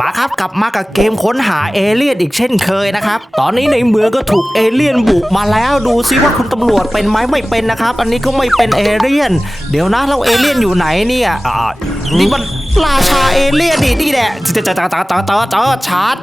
มาครับกลับมากับเกมค้นหาเอเลี่ยนอีกเช่นเคยนะครับ ตอนนี้ในเมืองก็ถูกเอเลี่ยนบุกมาแล้วดูซิว่าคุณตำรวจเป็นไหมไม่เป็นนะครับ อันนี้ก็ไม่เป็นเอเลี่ยน เดี๋ยวนะเราเอเลี่ยนอยู่ไหนเนี่ยอ่านี่มัน ราชาเอเลี่ยนดินี่แหละจะจะจะจะจะจะจะชาร์จ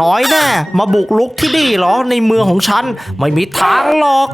น้อยแน่ มาบุกลุกที่นี่เหรอในเมืองของฉัน ไม่มีทางหรอก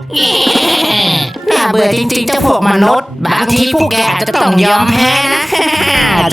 น่าเบื่อจริงๆเจ้าพวกมนุษย์ บางทีพวกแกอาจจะต้องยอมแพ้นะ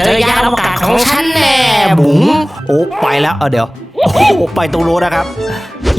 เจอยานอวกาศของฉันแน่บุ๋งโอ้ไปแล้วเออเดี๋ยว อ้โหไปตรงโน้นนะครับ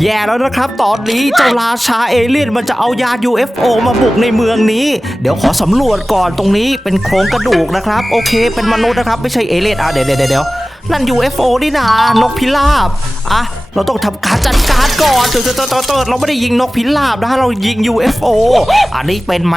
แย่แล้วนะครับตอนนี้เจ้าราชาเอเลี่ยนมันจะเอายา UFO มาบุกในเมืองนี้ เดี๋ยวขอสำรวจก่อนตรงนี้เป็นโครงกระดูกนะครับ โอเค เป็นมนุษย์นะครับ ไม่ใช่เอเลี่ยนอะเดี๋ยวเดี๋ยวเดี๋ยว นั่น UFO นี่นานกพิราบอะเราต้องทำการจัดการก่อนเติร์ดเติร์ดเติร์ดเติร์ดเราไม่ได้ยิงนกพิราบนะเรายิง UFO อันนี้เป็นไหม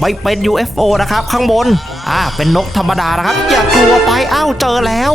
ไม่เป็น UFO นะครับ ข้างบนอ่าเป็นนกธรรมดานะครับ อย่ากลัวไปอ้าวเจอแล้ว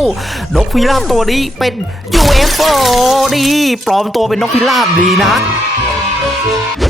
นกพิราบตัวนี้เป็น UFO ดีปลอมตัวเป็นนกพิราบดีนะ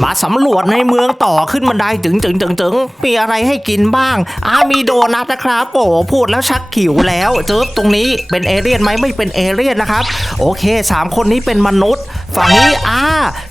มาสำรวจในเมืองต่อขึ้นบันไดจึงจึงจึงจึงมีอะไรให้กินบ้างอ่ามีโดนัทนะครับโอ้พูดแล้วชักขิวแล้ว เจอตรงนี้เป็นเอเลี่ยนไหมไม่เป็นเอเลี่ยนนะครับ โอเคสามคนนี้เป็นมนุษย์ ฝั่งนี้อ่า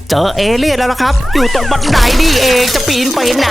เจอเอเลี่ยนแล้วนะครับ อยู่ตรงบันไดนี่เองจะปีนไปไหน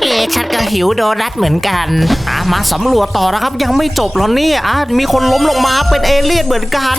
เอ๊ะฉันก็หิวโดนัทเหมือนกันอะมาสำรวจต่อนะครับ ยังไม่จบหรอเนี่ยอะมีคนล้มลงมาเป็นเอเลี่ยนเหมือนกัน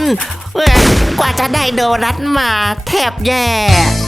กว่าจะได้โดนัทมาแทบแย่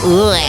เอ้ย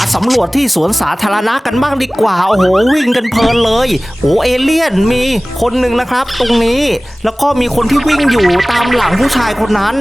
มาสำรวจที่สวนสาธารณะกันบ้างดีกว่า โอ้โหวิ่งกันเพลินเลยโอ้เอเลี่ยนมีคนหนึ่งนะครับ ตรงนี้แล้วก็มีคนที่วิ่งอยู่ตามหลังผู้ชายคนนั้น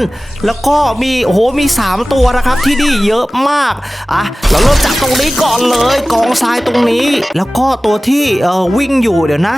แล้วก็มีโอ้โหมี 3 ตัวนะครับที่นี่เยอะมากอะเราเริ่มจากตรงนี้ก่อนเลย กองทรายตรงนี้ แล้วก็ตัวที่เอ่อวิ่งอยู่เดี๋ยวนะ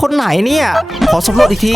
คนไหนเนี่ย ขอสำรวจอีกที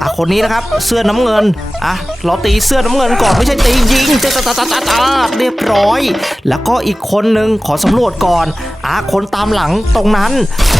อะ คนนี้นะครับ เสื้อน้ำเงิน อะ เราตีเสื้อน้ำเงินก่อน ไม่ใช่ตียิงจะจะจะจะจะเรียบร้อย แล้วก็อีกคนนึงขอสำรวจก่อน อะ คนตามหลังตรงนั้น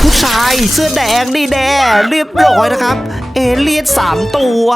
ผู้ชายเสื้อแดงดีแดงเรียบร้อยนะครับ เอเลียนสามตัว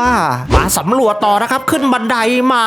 มาสำรวจต่อนะครับ ขึ้นบันไดมา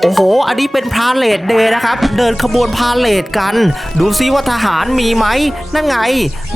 โอ้โห อันนี้เป็นพาเลทเดย์นะครับ เดินขบวนพาเลทกัน ดูซิว่าทหารมีไหมนั่นไง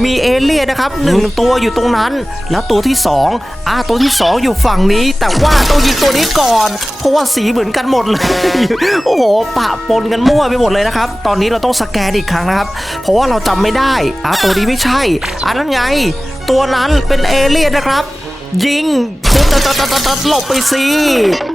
มีเอเลี่ยนนะครับหนึ่งตัวอยู่ตรงนั้นแล้วตัวที่สองอ่าตัวที่สองอยู่ฝั่งนี้ แต่ว่าต้องยิงตัวนี้ก่อน เพราะว่าสีเหมือนกันหมดเลย โอ้โห ปะปนกันมั่วไปหมดเลยนะครับ ตอนนี้เราต้องสแกนอีกครั้งนะครับ เพราะว่าเราจำไม่ได้อ่าตัวนี้ไม่ใช่อ่านั่นไง ตัวนั้นเป็นเอเลี่ยนนะครับยิงตึ๊ดตึ๊ดตึ๊ดตึ๊ดตึ๊ดหลบไปสิ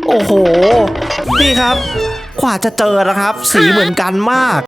โอ้โห นี่ครับ กว่าจะเจอนะครับ สีเหมือนกันมาก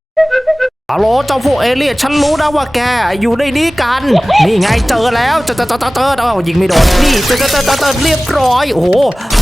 ฮัลโหลเจ้าพวกเอเลี่ยนฉันรู้นะว่าแกอยู่ในนี้กัน นี่ไงเจอแล้วเจอเจอเจอเจอเอ้ายิงไม่โดนนี่เจอเจอเจอเจอเรียบร้อยโอ้โห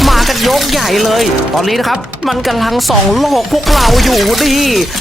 มากันยกใหญ่เลย ตอนนี้นะครับมันกำลังส่องโลกพวกเราอยู่ดิ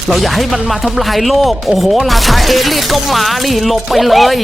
เราอย่าให้มันมาทำลายโลก โอ้โหราชาเอเลี่ยนก็มานี่หลบไปเลย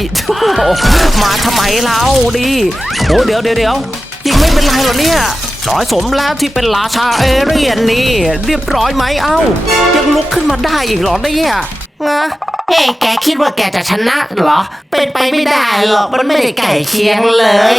มาทำไมเราดิโอ้เดี๋ยวเดี๋ยวเดี๋ยวยิงไม่เป็นไรหรอเนี่ยน้อยสมแล้วที่เป็นราชาเอเรียนนี่เรียบร้อยไหมเอ้า ยังลุกขึ้นมาได้อีกหรอเนี่ย นะเอ๊ะแกคิดว่าแกจะชนะเหรอ เป็นไปไม่ได้หรอก มันไม่ได้ไก่เคียงเลย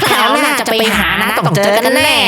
คราวหน้าจะไปหานะต้องเจอกันแน่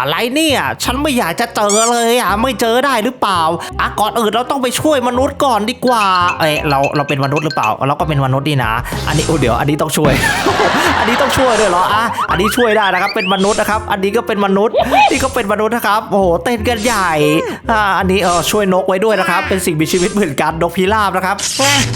อะไรเนี่ย ฉันไม่อยากจะเจอเลยอะไม่เจอได้หรือเปล่าอะก่อนอื่นเราต้องไปช่วยมนุษย์ก่อนดีกว่า เอ้ยเราเราเป็นมนุษย์หรือเปล่า เราก็เป็นมนุษย์ดีนะ อันนี้โอ้เดี๋ยวอันนี้ต้องช่วย อันนี้ต้องช่วยด้วยเหรออะอันนี้ช่วยได้นะครับเป็นมนุษย์นะครับ อันนี้ก็เป็นมนุษย์นี่ก็เป็นมนุษย์นะครับโอ้โหเต้นกันใหญ่อ่าอันนี้เออช่วยนกไว้ด้วยนะครับ เป็นสิ่งมีชีวิตเหมือนกันนกพิราบนะครับ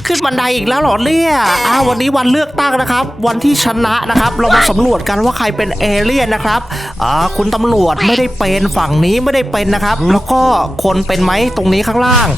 ขึ้นบันไดอีกแล้วเหรอเนี่ยอ่าวันนี้วันเลือกตั้งนะครับ วันที่ชนะนะครับ เรามาสำรวจกันว่าใครเป็นเอเลี่ยนนะครับอ่าคุณตำรวจไม่ได้เป็นฝั่งนี้ไม่ได้เป็นนะครับ แล้วก็คนเป็นไหมตรงนี้ข้างล่าง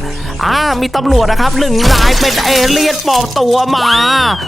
อ่ามีตำรวจนะครับหนึ่งนายเป็นเอเลี่ยนปลอมตัวมา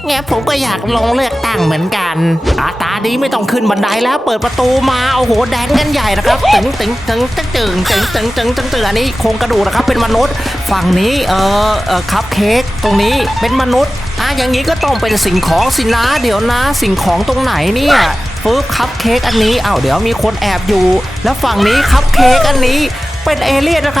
เนี่ยผมก็อยากลงเลือกตั้งเหมือนกันอาตานี้ไม่ต้องขึ้นบันไดแล้วเปิดประตูมาโอ้โหแดนกันใหญ่นะครับตึงตึงตึงตึงตึงตึงตึงตึงตึงตึงอันนี้โครงกระดูกนะครับเป็นมนุษย์ ฝั่งนี้เออเออคัพเค้กตรงนี้เป็นมนุษย์ อะอย่างนี้ก็ต้องเป็นสิ่งของสินะเดี๋ยวนะ สิ่งของตรงไหนเนี่ยปึ๊บคัพเค้กอันนี้อ้าวเดี๋ยวมีคนแอบอยู่ แล้วฝั่งนี้คัพเค้กอันนี้เป็นเอเลี่ยนนะค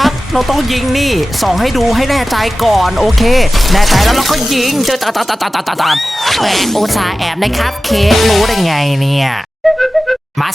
รับ เราต้องยิงนี่ส่องให้ดูให้แน่ใจก่อนโอเค แน่ใจแล้วเราก็ยิงเจอตัดตัดตัดตัดตัดตัดแหมอุตส่าห์แอบนะครับ เค้กรู้ได้ไงเนี่ยมามา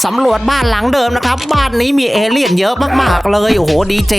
สำรวจบ้านหลังเดิมนะครับ บ้านนี้มีเอเลี่ยนเยอะมากๆเลยโอ้โหดีเจ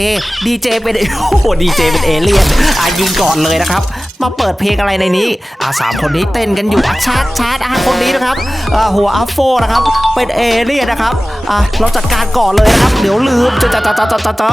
ดีเจเป็นโอ้โหดีเจเป็นเอเลี่ยนอะยิงก่อนเลยนะครับ มาเปิดเพลงอะไรในนี้อะสามคนนี้เต้นกันอยู่อะชาร์จชาร์จอะคนนี้นะครับอะหัวอัฟโฟนะครับเป็นเอเลี่ยนนะครับอะเราจัดการก่อนเลยนะครับเดี๋ยวลืมจะจะจะจะจะจะจะ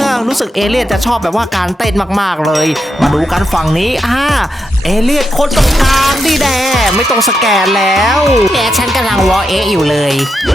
อะรู้สึกเอเลี่ยนจะชอบแบบว่าการเต้นมากๆเลย มาดูกันฝั่งนี้อ่าเอเลี่ยนคนตรงกลางนี่แดไม่ต้องสแกนแล้วแกฉันกำลังวอเออยู่เลย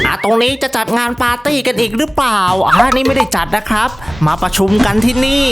อะตรงนี้จะจัดงานปาร์ตี้กันอีกหรือเปล่าอ่านี่ไม่ได้จัดนะครับ มาประชุมกันที่นี่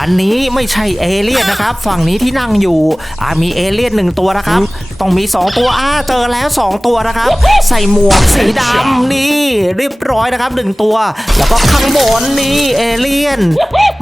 อันนี้ไม่ใช่เอเลี่ยนนะครับ ฝั่งนี้ที่นั่งอยู่อ่ามีเอเลี่ยนหนึ่งตัวนะครับ ต้องมี 2 ตัวอ่าเจอแล้ว 2 ตัวนะครับ ใส่หมวกสีดำนี่เรียบร้อยนะครับหนึ่งตัว แล้วก็ข้างบนนี่เอเลี่ยน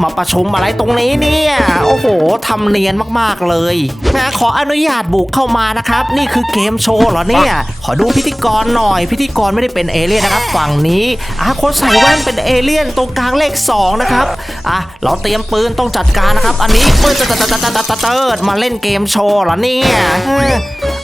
มาประชุมอะไรตรงนี้เนี่ยโอ้โหทำเนียนมากๆเลยนะขออนุญาตบุกเข้ามานะครับ นี่คือเกมโชว์เหรอเนี่ย ขอดูพิธีกรหน่อย พิธีกรไม่ได้เป็นเอเลี่ยนนะครับ ฝั่งนี้อะคนใส่แว่นเป็นเอเลี่ยนตรงกลางเลข 2 นะครับอะเราเตรียมปืนต้องจัดการนะครับ อันนี้ปืนตะตะตะตะตะตะตะเติร์ดมาเล่นเกมโชว์เหรอเนี่ยเออ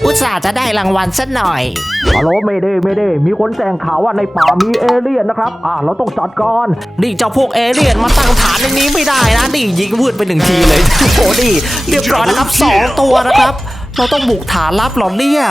อุตส่าห์จะได้รางวัลสักหน่อยฮัลโหลไม่ได้ไม่ได้มีคนแจ้งข่าวว่าในป่ามีเอเลี่ยนนะครับ อ่าเราต้องจัดการนี่เจ้าพวกเอเลี่ยนมาตั้งฐานในนี้ไม่ได้นะนี่ยิงวืดไปหนึ่งทีเลยโอ้โหนี่เรียบร้อยนะครับสองตัวนะครับ เราต้องบุกฐานลับหรอเนี่ย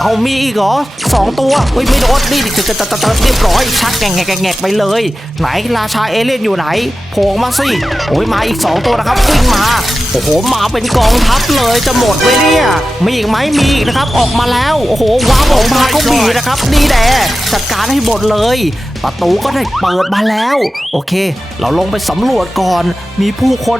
เอามีอีกเหรอสองตัวเฮ้ยไม่โดนนี่จะจะจะเรียบร้อยชักแงงแงงแงงไปเลย ไหนราชาเอเลี่ยนอยู่ไหนโผล่มาสิโอ้ยมาอีกสองตัวนะครับวิ่งมาโอ้โหมาเป็นกองทัพเลยจะหมดเลยเนี่ยมีอีกไหมมีอีกนะครับออกมาแล้วโอ้โหว้าวออกมาก็มีนะครับนี่แหละจัดการให้หมดเลย ประตูก็ได้เปิดมาแล้ว โอเค เราลงไปสำรวจก่อน มีผู้คน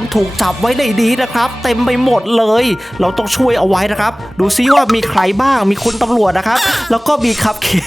ถูกจับไว้ในนี้นะครับ เต็มไปหมดเลย เราต้องช่วยเอาไว้นะครับ ดูซิว่ามีใครบ้างมีคุณตำรวจนะครับ แล้วก็มีคับเค้ก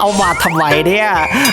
เอามาทำไมเนี่ย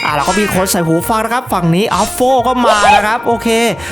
อ่าแล้วก็มีคนใส่หูฟังนะครับ ฝั่งนี้อัฟโฟก็มานะครับ โอเค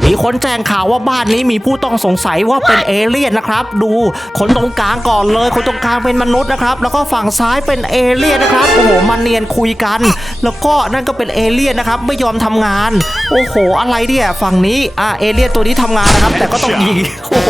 มีคนแจ้งข่าวว่าบ้านนี้มีผู้ต้องสงสัยว่าเป็นเอเลี่ยนนะครับ ดูคนตรงกลางก่อนเลย คนตรงกลางเป็นมนุษย์นะครับ แล้วก็ฝั่งซ้ายเป็นเอเลี่ยนนะครับ โอ้โหมาเนียนคุยกัน แล้วก็นั่นก็เป็นเอเลี่ยนนะครับไม่ยอมทำงาน โอ้โห อะไรเนี่ยฝั่งนี้อ่าเอเลี่ยนตัวนี้ทำงานนะครับ แต่ก็ต้องยิงโอ้โห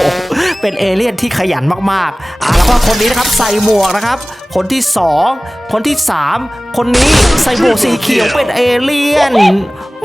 เป็นเอเลี่ยนที่ขยันมากๆอ่าแล้วก็คนนี้นะครับใส่หมวกนะครับ คนที่สองคนที่สามคนนี้ใส่หมวกสีเขียวเป็นเอเลี่ยน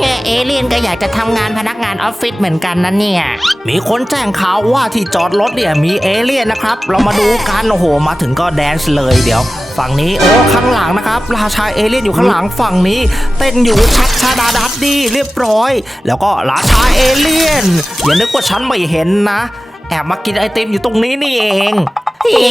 แกเอเลี่ยนก็อยากจะทำงานพนักงานออฟฟิศเหมือนกันนะเนี่ย มีคนแจ้งข่าวว่าที่จอดรถเนี่ยมีเอเลี่ยนนะครับ เรามาดูกันโอ้โหมาถึงก็แดนซ์เลยเดี๋ยวฝั่งนี้โอ้ข้างหลังนะครับ ราชาเอเลี่ยนอยู่ข้างหลังฝั่งนี้ เต้นอยู่ชักชาดาดัดดีเรียบร้อย แล้วก็ราชาเอเลี่ยนอย่านึกว่าฉันไม่เห็นนะ แอบมากินไอติมอยู่ตรงนี้นี่เอง เฮ้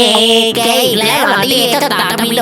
แกอีกแล้วเหรอเนี่เจ้าตาตมิโด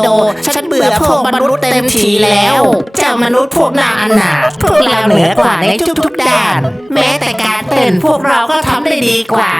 ฉันเบื่อพวกมนุษย์เต็มทีแล้วเจ้ามนุษย์พวกนาอนาถพวกเราเหนือกว่าในทุกๆด้าน แม้แต่การเต้นพวกเราก็ทำได้ดีกว่า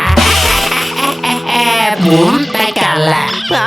แอบบุ๋ม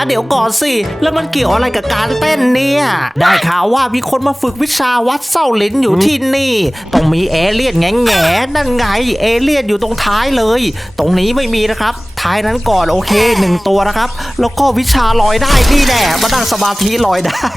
เดี๋ยวก่อนสิ แล้วมันเกี่ยวอะไรกับการเต้นเนี่ย ได้ข่าวว่ามีคนมาฝึกวิชาวัดเส้าลิ้นอยู่ที่นี่ต้องมีเอเลี่ยนแง่แง่ๆนั่นไงเอเลี่ยนอยู่ตรงท้ายเลย ตรงนี้ไม่มีนะครับท้ายนั้นก่อนโอเคหนึ่งตัวนะครับ แล้วก็วิชาลอยได้นี่แน่มานั่งสมาธิลอยได้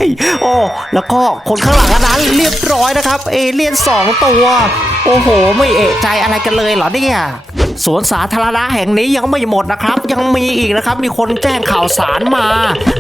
โอ้แล้วก็คนข้างหลังอันนั้นเรียบร้อยนะครับ เอเลี่ยนสองตัว โอ้โห ไม่เอะใจอะไรกันเลยเหรอเนี่ย สวนสาธารณะแห่งนี้ยังไม่หมดนะครับ ยังมีอีกนะครับ มีคนแจ้งข่าวสารมา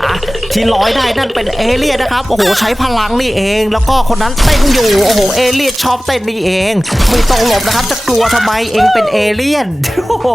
อะที่ลอยได้นั่นเป็นเอเลี่ยนนะครับ โอ้โห ใช้พลังนี่เอง แล้วก็คนนั้นเต้นอยู่ โอ้โห เอเลี่ยนชอบเต้นนี่เอง ไม่ต้องหลบนะครับ จะกลัวทำไมเองเป็นเอเลี่ยน โอ้โห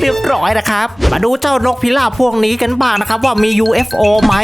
เรียบร้อยนะครับ มาดูเจ้านกพิราบพวกนี้กันบ้างนะครับ ว่ามี UFO ไหม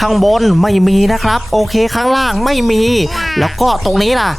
ข้างบนไม่มีนะครับ โอเค ข้างล่างไม่มี แล้วก็ตรงนี้ล่ะ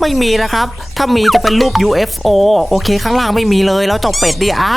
ไม่มีนะครับ ถ้ามีจะเป็นรูป UFO โอเคข้างล่างไม่มีเลยแล้วเจ้าเป็ดดิอ่า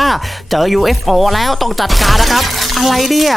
เจอ UFO แล้วต้องจัดการนะครับ อะไรเนี่ย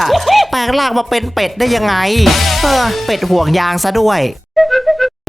แปลงร่างมาเป็นเป็ดได้ยังไง เออเป็ดห่วงยางซะด้วย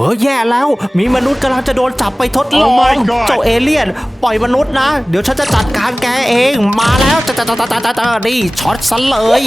เออแย่แล้ว มีมนุษย์กำลังจะโดนจับไปทดลอง Oh my God เจ้าเอเลี่ยน ปล่อยมนุษย์นะ เดี๋ยวฉันจะจัดการแกเอง มาแล้วจะจะจะจะจะจะนี่ช็อตซะเลย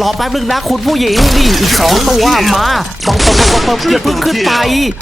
รอแป๊บนึงนะคุณผู้หญิงนี่อีกสองตัวมาปังปังปังปังปังอย่าเพิ่งขึ้นไป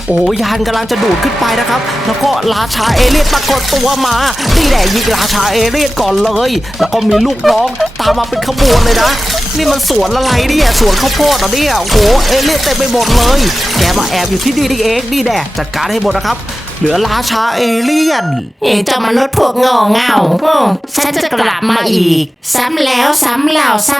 โอ้โหยานกำลังจะดูดขึ้นไปนะครับ แล้วก็ราชาเอเลี่ยนปรากฏตัวมานี่แหละยิงราชาเอเลี่ยนก่อนเลย แล้วก็มีลูกน้อง ตามมาเป็นขบวนเลยนะ นี่มันสวนอะไรเนี่ยสวนข้าวโพดเหรอเนี่ยโอ้โหเอเลี่ยนเต็มไปหมดเลย แกมาแอบอยู่ที่นี่นี่เองนี่แน่จัดการให้หมดนะครับ เหลือราชาเอเลี่ยน เอ๋เจ้ามนุษย์พวกโง่เง่าโง่ฉันจะกลับมาอีก ซ้ำแล้วซ้ำเล่าซ้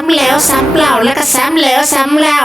ำแล้วซ้ำเล่าแล้วก็ซ้ำแล้วซ้ำเล่า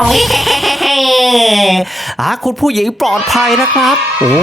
อะคุณผู้หญิงปลอดภัยนะครับ โอ้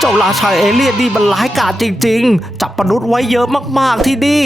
เจ้าราชาเอเลี่ยนนี่มันร้ายกาจจริง ๆ จับมนุษย์ไว้เยอะมากๆที่นี่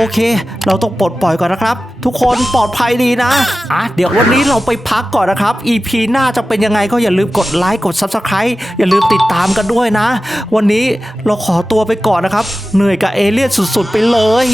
โอเค เราต้องปลดปล่อยก่อนนะครับ ทุกคนปลอดภัยดีนะอะเดี๋ยววันนี้เราไปพักก่อนนะครับ EP หน้าจะเป็นยังไงก็อย่าลืมกดไลค์กด Subscribe อย่าลืมติดตามกันด้วยนะ วันนี้เราขอตัวไปก่อนนะครับ เหนื่อยกับเอเลี่ยนสุดๆไปเลย